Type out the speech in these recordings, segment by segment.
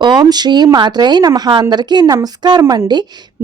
ఓం శ్రీ మాత్రే నమ. అందరికీ నమస్కారం అండి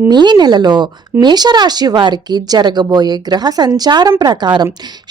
మీ నెలలో మేషరాశి వారికి జరగబోయే గ్రహ సంచారం ప్రకారం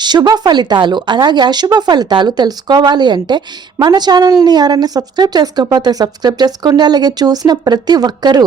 శుభ ఫలితాలు అలాగే అశుభ ఫలితాలు తెలుసుకోవాలి అంటే మన ఛానల్ని ఎవరైనా సబ్స్క్రైబ్ చేసుకోకపోతే సబ్స్క్రైబ్ చేసుకోండి. అలాగే చూసిన ప్రతి ఒక్కరూ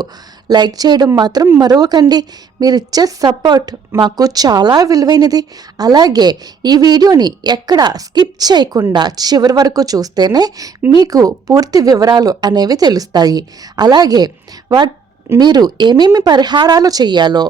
లైక్ చేయడం మాత్రం మరవకండి. మీరిచ్చే సపోర్ట్ మాకు చాలా విలువైనది. అలాగే ఈ వీడియోని ఎక్కడ స్కిప్ చేయకుండా చివరి వరకు చూస్తేనే మీకు పూర్తి వివరాలు అనేవి తెలుస్తాయి. అలాగే వా మీరు ఏమేమి పరిహారాలు చేయాలో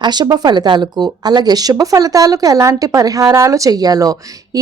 అశుభ ఫలితాలకు అలాగే శుభ ఫలితాలకు ఎలాంటి పరిహారాలు చెయ్యాలో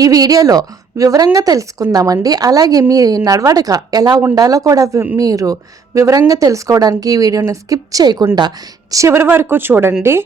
ఈ వీడియోలో వివరంగా తెలుసుకుందామండి. అలాగే మీ నడవడిక ఎలా ఉండాలో కూడా మీరు వివరంగా తెలుసుకోవడానికి ఈ వీడియోని స్కిప్ చేయకుండా చివరి వరకు చూడండి.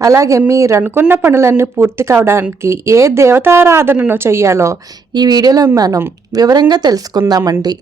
అలాగే మీరు అనుకున్న పనులన్నీ పూర్తి కావడానికి ఏ దేవతారాధనను చెయ్యాలో ఈ వీడియోలో మనం వివరంగా తెలుసుకుందామండి.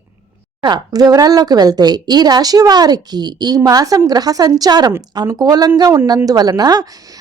వివరాల్లోకి వెళ్తే ఈ రాశి వారికి ఈ మాసం గ్రహ సంచారం అనుకూలంగా ఉన్నందువలన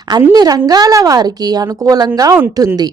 అన్ని రంగాల వారికి అనుకూలంగా ఉంటుంది.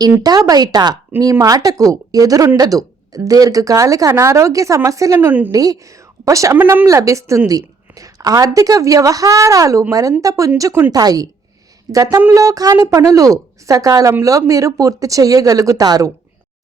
ఇంటా బయట మీ మాటకు ఎదురుండదు. దీర్ఘకాలిక అనారోగ్య సమస్యల నుండి ఉపశమనం లభిస్తుంది. ఆర్థిక వ్యవహారాలు మరింత పుంజుకుంటాయి. గతంలో కాని పనులు సకాలంలో మీరు పూర్తి చేయగలుగుతారు.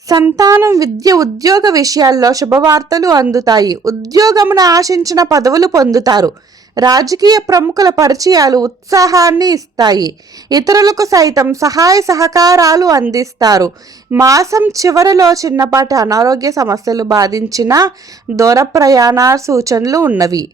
సంతానం విద్య ఉద్యోగ విషయాల్లో శుభవార్తలు అందుతాయి. ఉద్యోగమున ఆశించిన పదవులు పొందుతారు. రాజకీయ ప్రముఖుల పరిచయాలు ఉత్సాహాన్ని ఇస్తాయి. ఇతరులకు సైతం సహాయ సహకారాలు అందిస్తారు. మాసం చివరిలో చిన్నపాటి అనారోగ్య సమస్యలు బాధించిన దూర ప్రయాణ సూచనలు ఉన్నవి.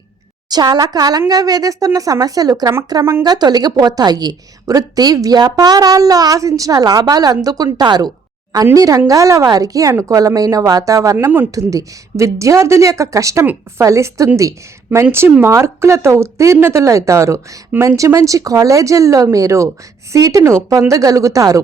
చాలా కాలంగా వేధిస్తున్న సమస్యలు క్రమక్రమంగా తొలగిపోతాయి. వృత్తి వ్యాపారాల్లో ఆశించిన లాభాలు అందుకుంటారు. అన్ని రంగాల వారికి అనుకూలమైన వాతావరణం ఉంటుంది. విద్యార్థుల యొక్క కష్టం ఫలిస్తుంది. మంచి మార్కులతో ఉత్తీర్ణతులవుతారు మంచి మంచి కాలేజీల్లో మీరు సీటును పొందగలుగుతారు.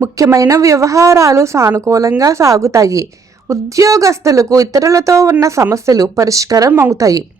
ముఖ్యమైన వ్యవహారాలు సానుకూలంగా సాగుతాయి. ఉద్యోగస్తులకు ఇతరులతో ఉన్న సమస్యలు పరిష్కారం అవుతాయి.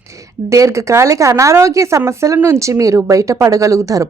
దీర్ఘకాలిక అనారోగ్య సమస్యల నుంచి మీరు బయటపడగలుగుతారు.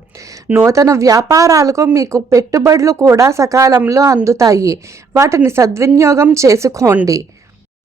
నూతన వ్యాపారాలకు మీకు పెట్టుబడులు కూడా సకాలంలో అందుతాయి. వాటిని సద్వినియోగం చేసుకోండి.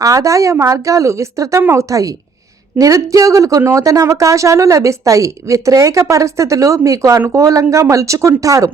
ఆదాయ మార్గాలు విస్తృతం అవుతాయి. నిరుద్యోగులకు నూతన అవకాశాలు లభిస్తాయి. వ్యతిరేక పరిస్థితులు మీకు అనుకూలంగా మలుచుకుంటారు.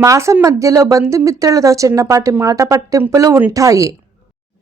మాసం మధ్యలో బంధుమిత్రులతో చిన్నపాటి మాట పట్టింపులు ఉంటాయి.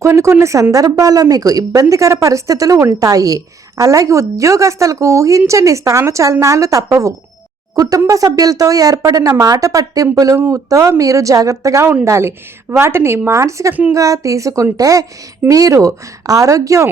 కొన్ని కొన్ని సందర్భాల్లో మీకు ఇబ్బందికర పరిస్థితులు ఉంటాయి. అలాగే ఉద్యోగస్తులకు ఊహించని స్థానచలనాలు తప్పవు. కుటుంబ సభ్యులతో ఏర్పడిన మాట పట్టింపులతో మీరు జాగ్రత్తగా ఉండాలి. వాటిని మానసికంగా తీసుకుంటే మీరు ఆరోగ్యం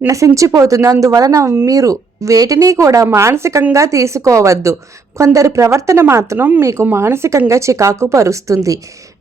నశించిపోతుంది. అందువలన మీరు వేటిని కూడా మానసికంగా తీసుకోవద్దు. కొందరి ప్రవర్తన మాత్రం మీకు మానసికంగా చికాకు పరుస్తుంది.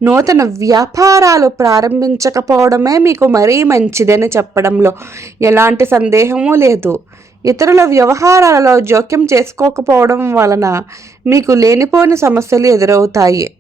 నూతన వ్యాపారాలు ప్రారంభించకపోవడమే మీకు మరీ మంచిదని చెప్పడంలో ఎలాంటి సందేహమూ లేదు. ఇతరుల వ్యవహారాలలో జోక్యం చేసుకోకపోవడం వలన మీకు లేనిపోని సమస్యలు ఎదురవుతాయి.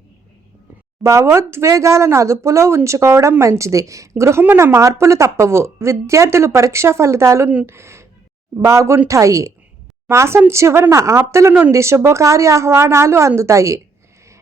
భావోద్వేగాలను అదుపులో ఉంచుకోవడం మంచిది. గృహమున మార్పులు తప్పవు. విద్యార్థులు పరీక్షా ఫలితాలు బాగుంటాయి. మాసం చివరన ఆప్తుల నుండి శుభకార్య ఆహ్వానాలు అందుతాయి.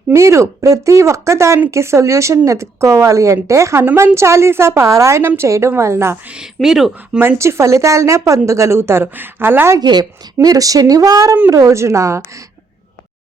మీరు ప్రతి ఒక్కదానికి సొల్యూషన్ వెతుక్కోవాలి అంటే హనుమాన్ చాలీసా పారాయణం చేయడం వలన మీరు మంచి ఫలితాలనే పొందగలుగుతారు. అలాగే మీరు శనివారం రోజున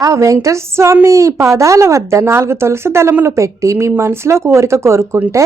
ఆ వెంకటేశ్వర స్వామి పాదాల వద్ద నాలుగు తులసి దళములు పెట్టి మీ మనసులో కోరిక కోరుకుంటే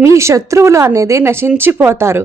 మీ శత్రువులు అనేది నశించిపోతారు.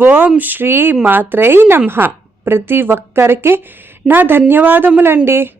ఓం శ్రీ మాత్రై నమ. ప్రతి ఒక్కరికి నా ధన్యవాదములండి.